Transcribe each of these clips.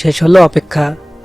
শেষ হলো অপেক্ষা।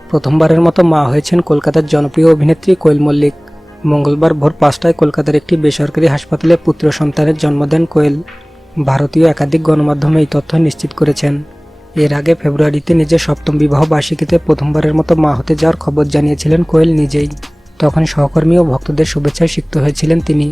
প্রথমবারের মতো মা হয়েছেন কলকাতার জনপ্রিয় অভিনেত্রী কোয়েল মল্লিক। মঙ্গলবার ভোর পাঁচটায় কলকাতার একটি বেসরকারি হাসপাতালে পুত্র সন্তানের জন্ম দেন কোয়েল। ভারতীয় একাধিক গণমাধ্যমে এই তথ্য নিশ্চিত করেছেন। এর আগে ফেব্রুয়ারিতে নিজের সপ্তম বিবাহ বার্ষিকীতে প্রথমবারের মতো মা হতে যাওয়ার খবর জানিয়েছিলেন কোয়েল নিজেই। তখন সহকর্মী ও ভক্তদের শুভেচ্ছায় সিক্ত হয়েছিলেন তিনি।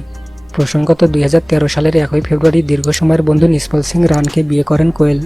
প্রসঙ্গত দুই হাজার তেরো সালের একই ফেব্রুয়ারি দীর্ঘ সময়ের বন্ধু নিষ্পল সিং রানকে বিয়ে করেন কোয়েল।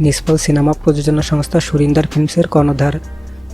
নিষ্পল সিনেমা প্রযোজনা সংস্থা সুরিন্দার ফিল্মসের কর্ণধার।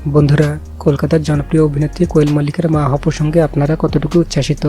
বন্ধুরা, কলকাতার জনপ্রিয় অভিনেত্রী কোয়েল মল্লিকের মা হওয়া প্রসঙ্গে আপনারা কতটুকু উচ্ছ্বাসিত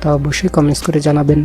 তা অবশ্যই কমেন্টস করে জানাবেন।